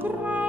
Christ.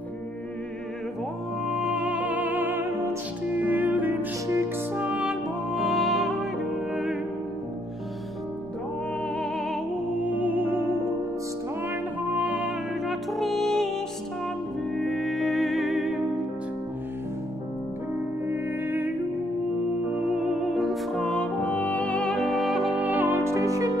是